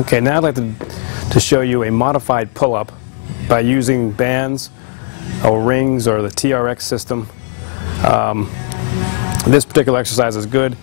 Okay, now I'd like to, to show you a modified pull-up by using bands or rings or the TRX system. Um, this particular exercise is good,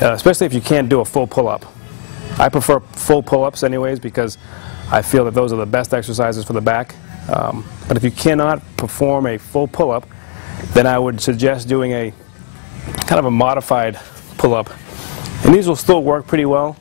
uh, especially if you can't do a full pull-up. I prefer full pull-ups anyways because I feel that those are the best exercises for the back. Um, but if you cannot perform a full pull-up, then I would suggest doing a kind of a modified pull-up. And these will still work pretty well.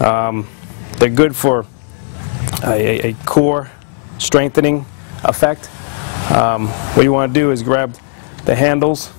Um, they're good for a, a core strengthening effect. Um, what you want to do is grab the handles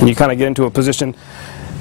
and you kind of get into a position.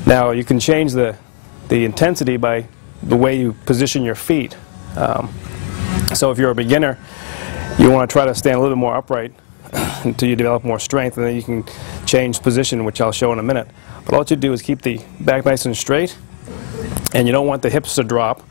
Now you can change the, the intensity by the way you position your feet. Um, so if you're a beginner, you want to try to stand a little more upright until you develop more strength and then you can change position which I'll show in a minute. But all you do is keep the back nice and straight and you don't want the hips to drop.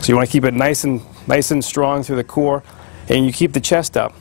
So you want to keep it nice and, nice and strong through the core, and you keep the chest up.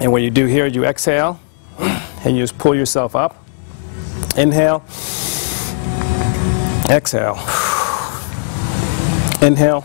And what you do here, you exhale, and you just pull yourself up. Inhale, exhale. Inhale,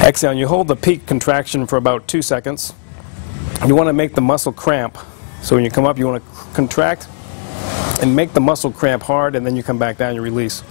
exhale, and you hold the peak contraction for about two seconds. You want to make the muscle cramp. So when you come up, you want to contract and make the muscle cramp hard, and then you come back down, you release.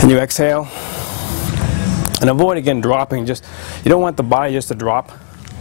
And you exhale, and avoid again dropping. Just You don't want the body just to drop.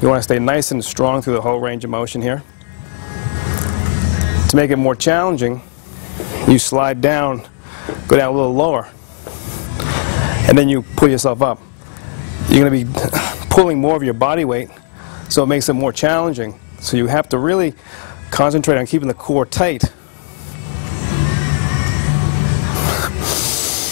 You want to stay nice and strong through the whole range of motion here. To make it more challenging, you slide down, go down a little lower, and then you pull yourself up. You're going to be pulling more of your body weight, so it makes it more challenging. So you have to really concentrate on keeping the core tight.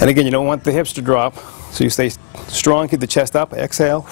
And again, you don't want the hips to drop, so you stay strong, keep the chest up, exhale.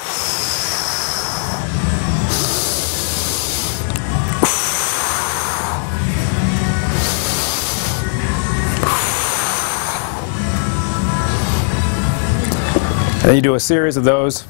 And you do a series of those.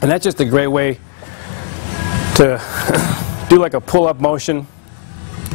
And that's just a great way to do like a pull-up motion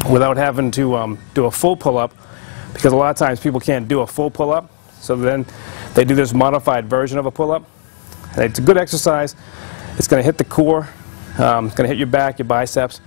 without having to um, do a full pull-up because a lot of times people can't do a full pull-up. So then they do this modified version of a pull-up. It's a good exercise. It's going to hit the core. Um, it's going to hit your back, your biceps.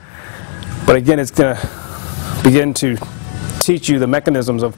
But again, it's going to begin to teach you the mechanisms of,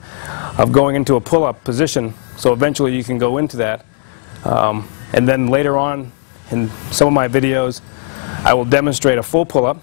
of going into a pull-up position. So eventually you can go into that. Um, and then later on in some of my videos, I will demonstrate a full pull-up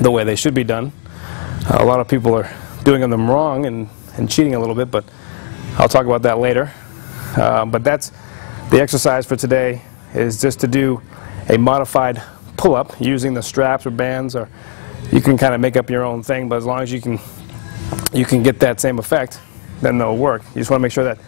the way they should be done. A lot of people are doing them wrong and, and cheating a little bit, but I'll talk about that later. Uh, but that's the exercise for today is just to do a modified pull-up using the straps or bands or you can kind of make up your own thing but as long as you can you can get that same effect then they'll work. You just want to make sure that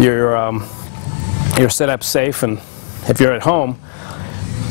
your um, your setup's safe and if you're at home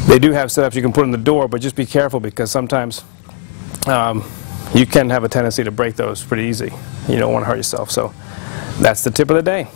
they do have setups you can put in the door but just be careful because sometimes um, you can have a tendency to break those pretty easy. You don't want to hurt yourself. So that's the tip of the day.